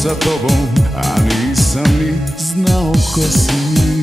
sa tobom A nisam ni znao ko si.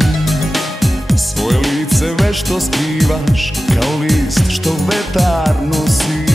Svoje lice vešto skrivaš Kao list što vetar nosi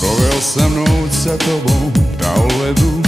Proveo sam noć sa tobom Kao ledu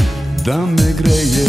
da me greje.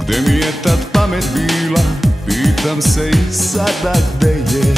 Gde mi je tad pamet bila Pitam se i sada gde je.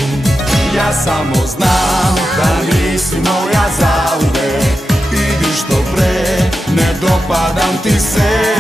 Ja samo znam da nisi moja zauvek Idi što pre, ne dopadam ti se.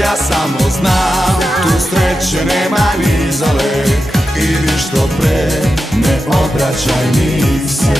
Ja samo znam, tu sreće nema ni za lek. Idi što pre, ne obraćaj mi se.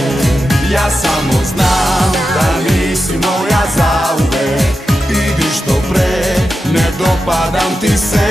Ja samo znam da nisi moja zauvek. Idi što pre, ne dopadam ti se.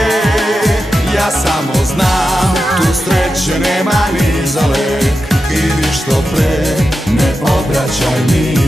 Ja samo znam, tu sreće nema ni za lek. Idi što pre, ne obraćaj mi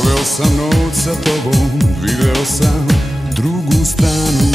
Proveo sam noć sa tobom, video sam drugu stranu.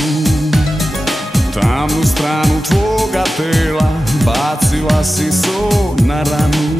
Tamnu stranu tvoga tela, bacila si so na ranu.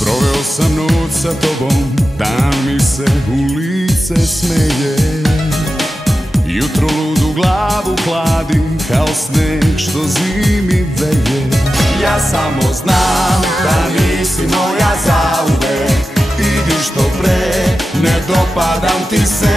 Proveo sam noć sa tobom, dan mi se u lice smeje. Jutro ludu glavu hladi, kao sneg što zimi veje. Ja samo znam da nisi moja dopadam ti se.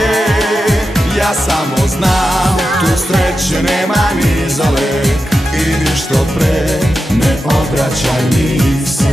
Ja samo znam, tu sreće nema ni za lek. Idi što pre, ne obraćaj mi se.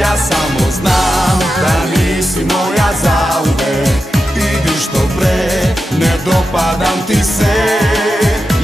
Ja samo znam da nisi moja zauvek. Idi što pre, ne dopadam ti se.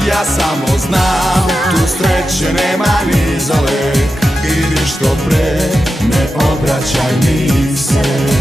Ja samo znam, tu sreće nema ni za lek. Idi što pre, ne obraćaj mi se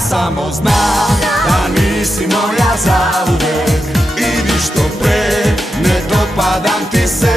samo znam Da nisi moja zauvek Idi što pre, ne dopadam ti se.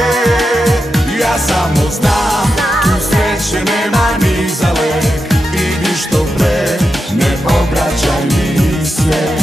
Ja samo znam, tu sreće nema ni za lek. Idi što pre, ne obraćaj mi sve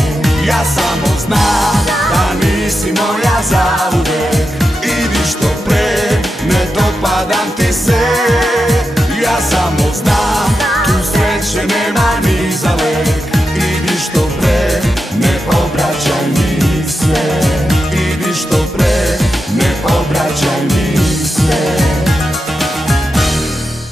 Ja samo znam, da nisi moja zauvek Idi što pre, ne dopadam ti